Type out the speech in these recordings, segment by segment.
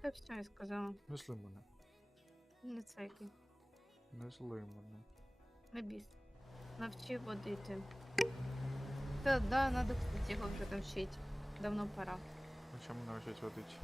Та все, я сказала. Не зли мене. Не цейкай. Не зли мене. Не біс. Навчи водити. Та, да, надо, кстати, його вже навчити. Давно пора. А чому навчить водити?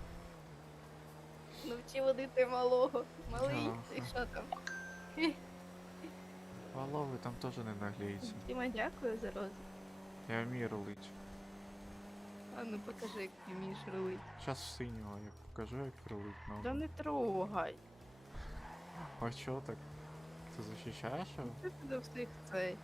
Навчи водити малого. Малий, Ага. ти що там? Голови там теж не нагліється. Діма, дякую за роз. Я вмію рулить. А ну покажи, як ти вмієш рулити. Зараз синього як покажу, як рулить. Ну. Да не трогай. А чо так? Ти захищаєш його? Ти до всіх цей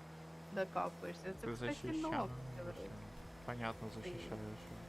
докапуєшся. Це Ти кстати, захищаєш. Понятно, захищаєш його.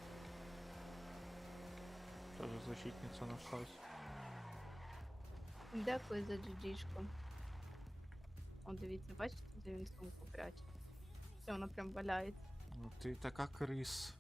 Тоже защитниця нашлась. Дякую за джиджішку. О, дивіться, бачите, де він сумку пряче. Все, вона прям валяється. Ну ти така крис.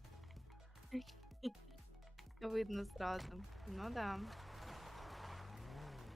Видно зразу. Ну да.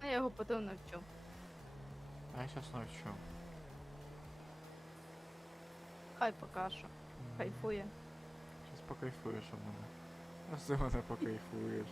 А я його потім навчу. А я сейчас навчу. Хай покашу. Кайфує. Сейчас покайфуєш у мене. А ти мене покайфуєш.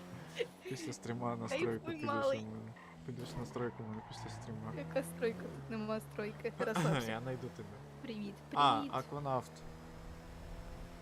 Після стріма настройку Кайфуй, підеш у мене. Підеш настройку у мене після стріма. Яка стройка? Тут нема стройки. Я найду тебе. Привіт. А, акванавт.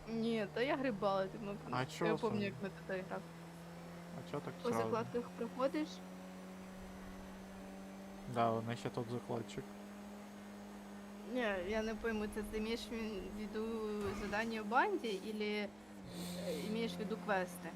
Ні, та я грибала, ти ну, А Я чого пам'ятаю, сам? як ми туди грав. А чо так По сразу? закладках проходиш. Да, вона ще тот закладчик. Не, я не пойму, ты, ты имеешь в виду задание в банде или э, имеешь в виду квести?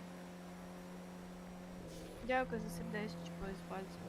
Дякую за сердечко із пальцем.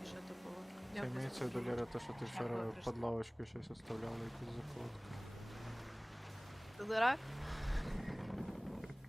Чи що то було? Це Дякую за імеється в виду, сердечко. Лера, те, що ти вчора Дякую, трошки. під лавочкою щось оставляла якусь закладку. Ти дурак?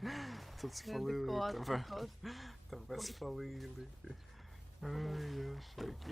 Тут спалили тебе. Тебе спалили. Ой,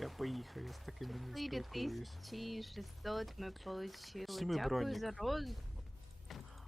я поїхав, я з такими не 4600 ми получили. Дякую за роз.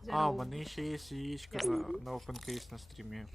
за А, у роз. мене ще є яєчко на, на open case на стрімі.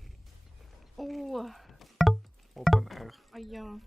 О, Open air. а я. Ні,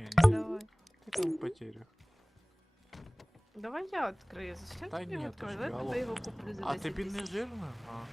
ні, Давай. ти там в потерях. Давай я відкрию. Зачем Та ти його ні, то ж Давай я його куплю за А 10 тобі не тисяч. жирно? Ага.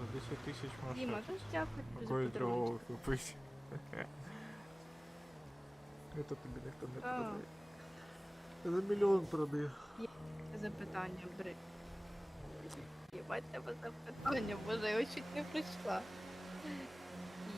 За 10 тисяч можна Діма, дуже дякую тобі за Какой подарунок. другого купити. Это тобі ніхто не Так. продає. За мільйон продає. запитання, бри. Єбать тебе запитання, боже, я чуть не прийшла.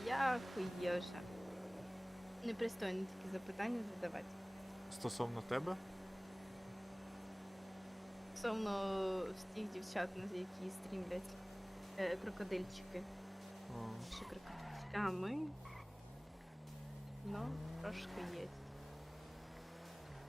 Я хуєша. Непристойні такі запитання задавати. Стосовно тебе? Стосовно всіх дівчат, на які стрімлять е, крокодильчики. О, Ще крокодильчики. А ми. Ну, трошки є.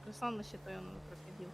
Руслан ще той он крокодил.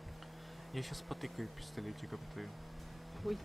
Я щас потикаю пістолетиком ти. Ой.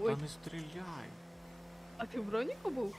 Ой, Та не стріляй. а ти в броніку був?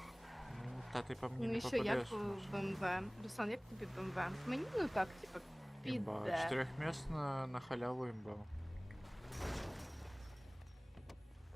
Ну, та ти по мені Ну не і що, як попадеш. в БМВ? Руслан, як тобі БМВ? Мені ну так, типа, піде. Чотирьохмісна на халяву імба.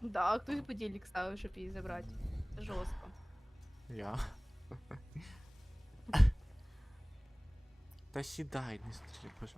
Да, а хтось будильник ставив, щоб її забрати. Це жорстко. Я. Та сідай, не стріляй, боже.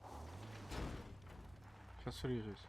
Сейчас вріжусь.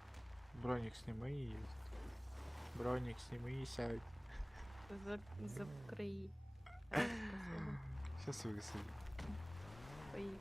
Броник сними і їсть. Броник сними і сядь. За... Закрий. Так, спасибо. Сейчас висадь. Пої.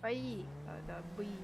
Пої. А, да, бий.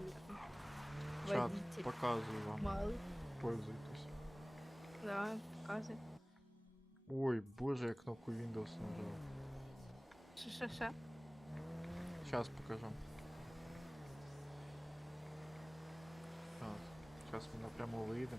Чат, Водитель. показую вам. Малий. Пользуйтесь. Да, показуй. Ой, боже, я кнопку Windows нажал. Ша-ша-ша. Сейчас покажу. Сейчас мы напрямую выйдем.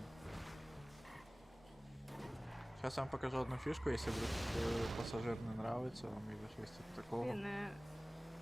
Сейчас я вам покажу одну фишку, если вдруг э, пассажир не нравится вам или щось типу Ви такого, не,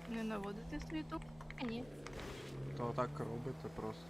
не наводите свій тук? Ні. то так робите просто.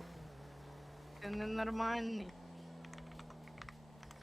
Ти ненормальний.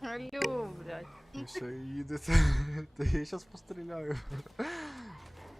Алло, блядь. І все, і їдете. Та я сейчас постріляю.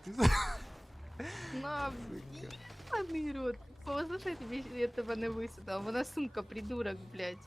Ти На, сука. Ладный рот. Повезло, що я, тобі, я тебе не висадила. Вона сумка, придурок, блядь.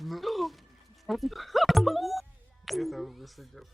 Ну, я там висадив.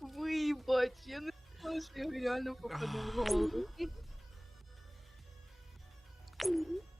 Вибач, я не знала, що я реально попаду в голову.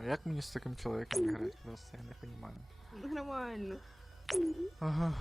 А як мені з таким чоловіком грати? Просто я не розумію. Нормально. Ага.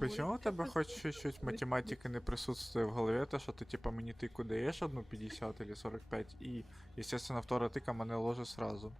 Почему у тебе хоч чуть-чуть математики не присутствує в голові, то що ти типа мені тику даєш одну 50 или 45 і, естественно, втора тика мене ложе сразу.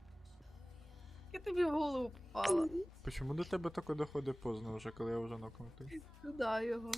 Я тобі в голову попала. Почему до тебе таке доходить поздно вже, коли я вже нокнутий? Туди його.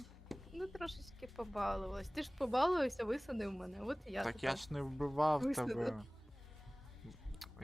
Ну трошечки побалувалась. Ти ж побалувався, висадив мене. От і я так тепер. я ж не вбивав Висадив. тебе.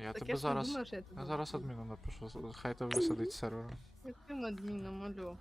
Я Так тебе я ж не зараз. думала, що я тебе Я зараз вб'ю. адміну напишу, з- хай тебе висадить з сервера. Яким адміном, алло?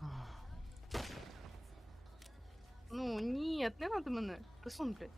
Ну, ні, не надо мене. Посун, блядь.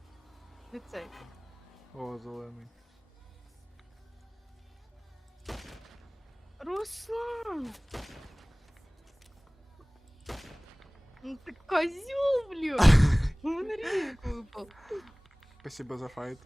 Не цей. О, зелений. Руслан! Ну ты козел, блядь! У мене рівенько випав. Спасибо за файт.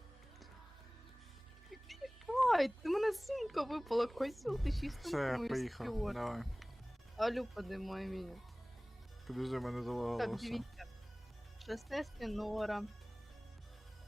Ай, ти мене сумка випала, козел, ти чисто Все, поїхав. Давай. Алю подимай мене. Подожди, мене Так, залагало все. дивіться. Шоссе Сінора.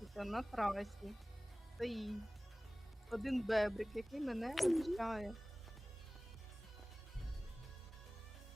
Тут на трасі. Стоїть. Один бебрик, який мене розрішає.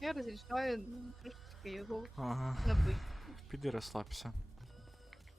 Я розрішаю ну, трошечки його Ага. набити. Піди розслабся.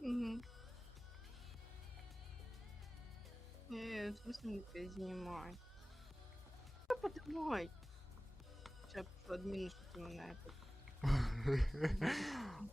Угу. Е, в смысле не ты знімай? Та подимай. Ще що адміну, що ти мене тут.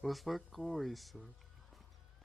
Успокойся.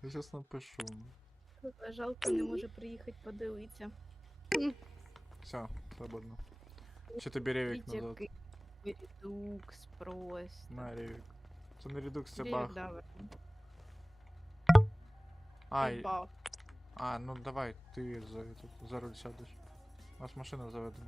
Я сейчас напишу. Та Жалко, не може приїхати подивитися. Все, свободно. Чи тобі ревік Дивіться, назад? який редукс просто. На ревік. Це не редукс, це Ревік, баг. да, верно. А, Це й- баг. а, ну давай, ти за, этот, за руль сядеш. У нас машина заведена.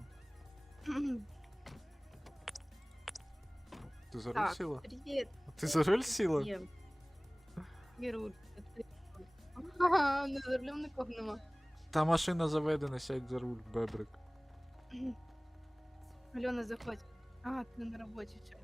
Ти за руль Так, сіла? привіт, Ти за руль сіла? є. Геруль, це ти. Ага, не за рулем нікого нема. Та машина заведена, сядь за руль, бебрик. Альона, заходь. А, ти на ще.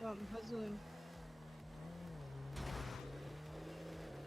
Так, газуємо.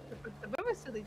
Тепер тебе висадить?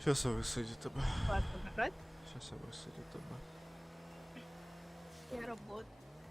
Щас я висадю тебе. Ладно, брать? Щас я висадю тебе. Я работаю.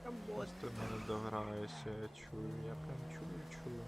Работаю. Ти мене дограєшся, я чую, я прям чую, чую.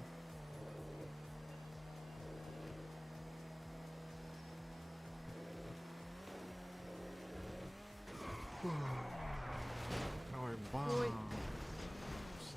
Ой, бам. Ой.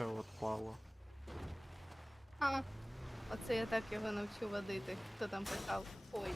Все отпало. А, оце я так його навчу водити. Хто там писав? Ой,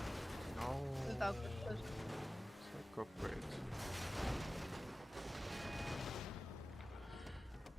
не так от теж. Це капець.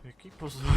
Який позор.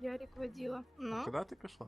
Ярик водила. Ну, Куди ти пішла?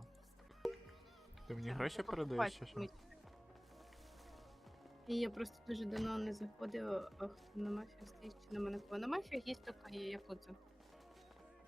Ти мені так, гроші передаєш чи що? мить. І я просто дуже давно не заходила, а хто на мафію стоїть чи на мене кого. На мафіях є така є якудза.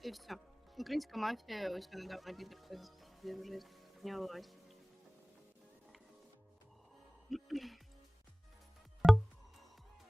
І все. Українська мафія ось недавно лідерка з- вже знялась.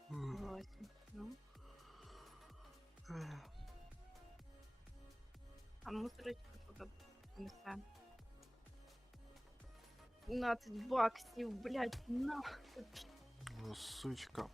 Согласен. Ну. А мусорочка що там несе? 15 баксів, блядь, на. О, сучка.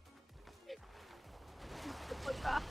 Пока.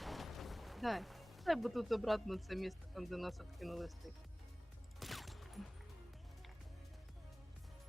Дай. Дай бо тут обратно це місце, там де нас откинули стих.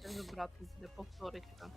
Це обратно буде повторичка.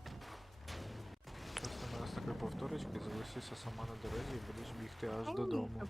Просто у нас такої повторочки залишися сама на дорозі і будеш бігти аж додому.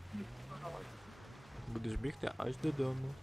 Будеш бігти аж додому.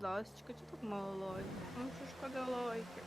Будь ласка, чи тут мало лайків? Ну що шкода лайків.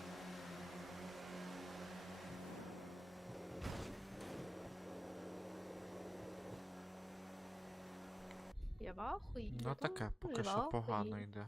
Я в ахуї. Ну таке, поки що погано йде.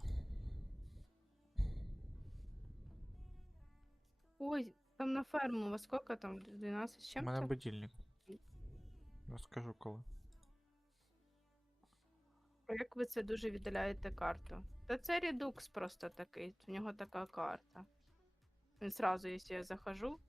Ой, там на ферму, у вас сколько там? 12 з У чим-то? мене будильник. Розкажу коли. А Як ви це дуже віддаляєте карту? Та це редукс просто такий, в нього така карта. Він зразу, якщо я захожу,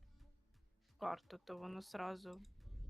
в карту, то воно сразу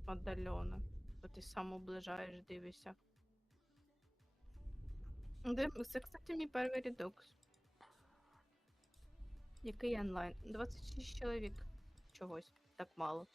отдалено. То ти сам оближаєш, дивишся. Це, кстати, мій перший редокс. Який онлайн? 26 чоловік. Чогось. Так мало.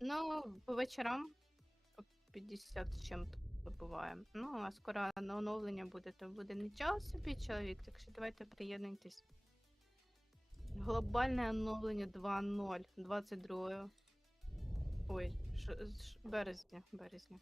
Ну, по вечорам 50 з чим-то буває. Ну, а скоро на оновлення буде, то буде нічого собі чоловік, так що давайте приєднуйтесь. Глобальне оновлення 2.0 22 Ой, ш, ш, березня, березня.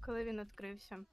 Коли він відкрився?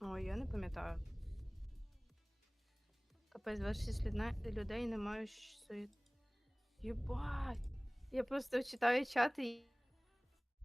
Ой, я не пам'ятаю. Капець, 26 людей не мають свої. Єбать! Я просто читаю чат і,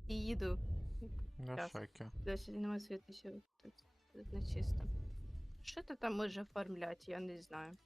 і їду. Я в шокі. Досі немає світу ще тут, тут не чисто. Що ти там може оформляти, я не знаю.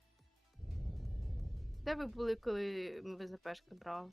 Де ви були, коли ВЗПшки брали?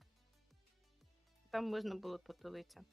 Там можна було потулитися.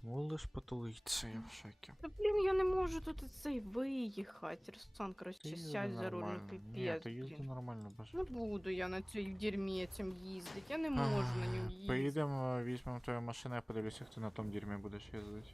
Кому лиш потулиться, я в шокі. Та блін, я не можу тут цей виїхати. Руслан, коротше, сядь за руль, піпець. ти їзди нормально, боже. Не буду я на цій дерьмі цим їздити, я не можу на ньому їздити. Поїдемо, візьмемо твою машину, я подивлюся, як ти на тому дерьмі будеш їздити.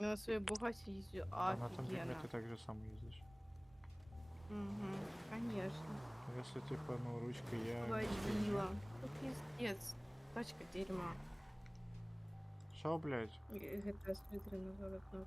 Я на своїй бугаті їздю, А на тому дерьмі ти так же само їздиш. Угу, конечно. Якщо типа, ну, ручка є. Водила. Ну, пиздец. Тачка дерьма. Що, блядь? GTA за окно.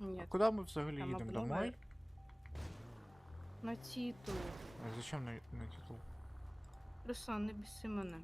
А Нет, куди ми взагалі там їдемо? Домой? на титул. А зачем на, на титул? Руслан, не беси мене.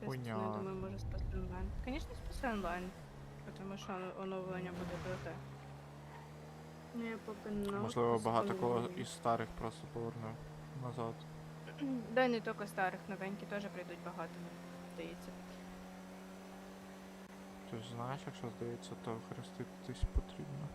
Тест, ну, я Понятно. думаю, може спасти онлайн. Конечно, спаси онлайн. Потому що оно- оновлення буде круте. Ну, я поки на Можливо, отпуск багато кого із старих просто повернув назад. Да, не тільки старих, новенькі теж прийдуть багато. Здається. Ти ж знаєш, якщо здається, то хреститись потрібно.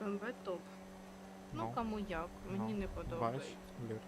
БМВ топ. Ну, Ну, кому як, мені ну, не Бач, подобається. Лір.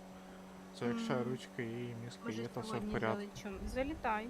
Це якщо Мгм. ручка і Може, є, то все в порядку. залечу. Залітай.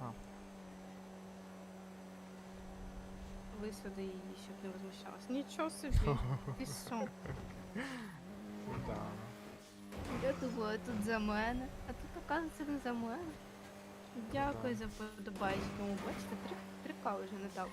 А. Висади її, щоб не возмущалась. Нічого собі. Ти що? Да. Я думала, тут за мене. А тут, оказується, не за мене. Дякую за подобаєчку. Бачите, три, три кави вже не дав.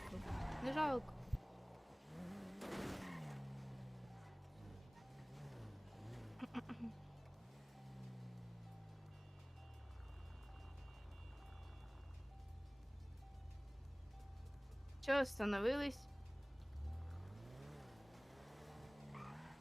Не жалко. Що, остановились?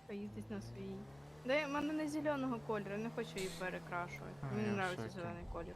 Поїздить на своїй. Да, в мене не зеленого кольору, не хочу її перекрашувати. Мені подобається зелений колір.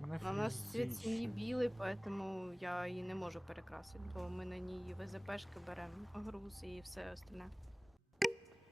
А у нас цвіт сім'ї білий, поэтому я її не можу перекрасити, бо ми на ній ВЗПшки беремо груз і все остальне.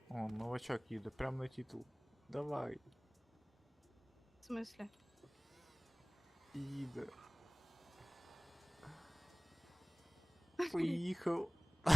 О, новачок їде, прям на титул. Давай, В смислі? їде. Поїхав.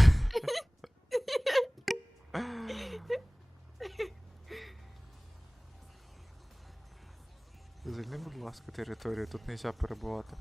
Звільни, будь ласка, територію, тут нельзя перебувати.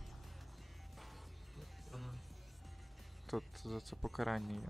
Тут за це покарання є.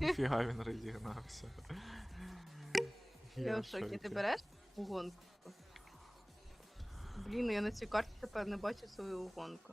Ніфіга він розігнався. Я в шокі. Ти береш угонку? Блін, я на цій карті тепер не бачу свою угонку.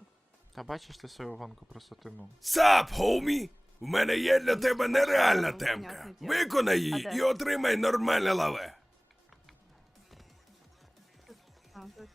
Та бачиш ти свою гонку, просто ти ну. Сап, хоумі! У мене є для тебе нереальна Ну, темка. Виконай її і отримай нормальне лаве. А, тут.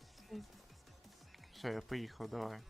Все, я поїхав, давай.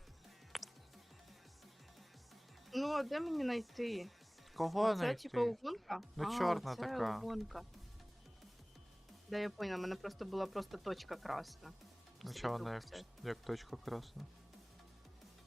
Ну, а де мені знайти? Кого Це знайти? типа угонка? Ну, а, чорна це така. угонка. Да, я поняла, в мене просто була просто точка красна. Ну чого вона як, як точка красна.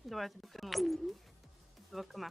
Давай я тобі кину 2 км.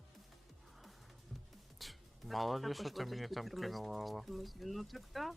Мало ли, що ти мені там кинула, Алла. Ну так да.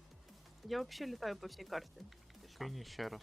Я вообще літаю по всій карті. Ти що? Кинь ще раз.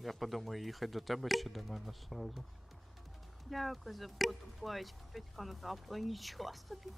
Я подумаю, їхати до тебе чи до мене сразу. Дякую за фото, баєчка, 5к натапала. Нічого собі.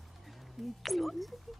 Нічого собі.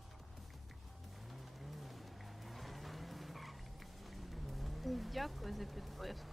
Дякую за підписку.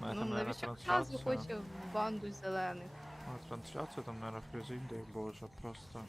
Мене Ну, там, наверное, навіщо одразу трансляція. хоче в банду зелених? Ну, трансляція там, наверное, фрізить, дай боже, просто.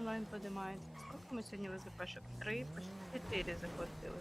Онлайн подимається. Скільки ми сьогодні ВЗПшок? Три, почти чотири захватили.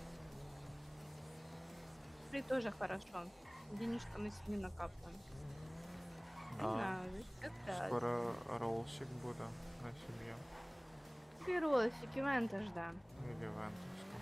Три теж хорошо. Денежками сьогодні накапаємо. Не Да. знаю. Скоро ролсик буде на сім'ю. Ти ролик, івента ждем. Или вентовську.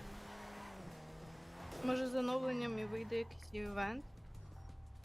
Може з оновленням і вийде якийсь івент?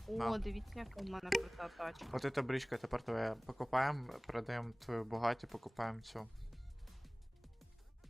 О, Да. дивіться, яка в мене крута тачка. От эта бричка тепер твоя. Покупаємо, продаємо твою Бугаті, покупаємо цю.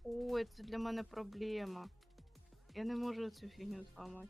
Ой, це для мене проблема. Я не можу цю фігню зламати.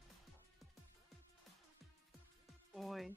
Ой.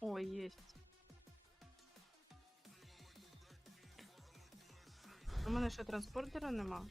Ой, єсть. У мене ще транспортера нема.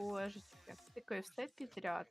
Божечки. Тикаю все підряд.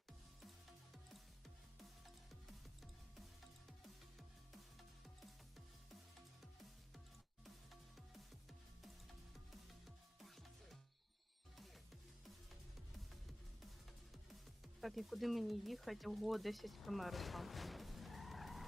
Так, і куди мені їхати? Ого, 10 камер там.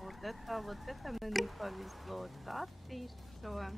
Вот это, вот это мені повезло. Та ти що?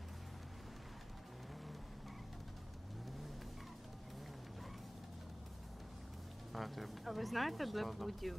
А, ти А ви знаєте. Блеквуді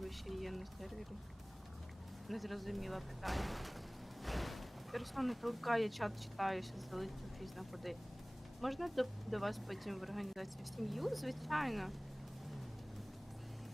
ви ще є на сервері? Незрозуміле питання. Персона не толкає, чат читаю, що залить пізно куди. Можна до, до вас потім в організацію в сім'ю? Звичайно.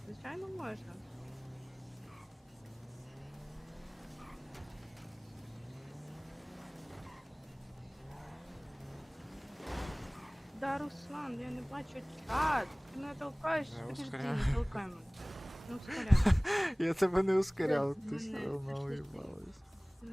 Звичайно, можна. Руслан, я не бачу чат. Ти мене толкаєш, Я підожди, ускоряю. не толкай мене. Ну, ускоряй. Я тебе не ускоряв, ти все одно уїбалась. Ну,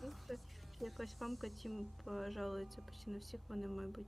слухай, якась мамка тім пожалується почти на всіх, вони, мабуть,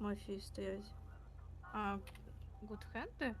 мафії стоять. А гудхенди?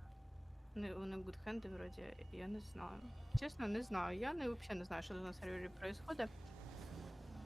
Не, вони гудхенди вроді, я не знаю. Чесно, не знаю. Я не, взагалі не знаю, що тут на сервері відбувається.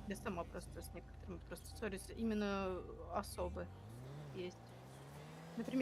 Я сама просто з некоторыми просто ссорюсь. Іменно особи є. Наприклад,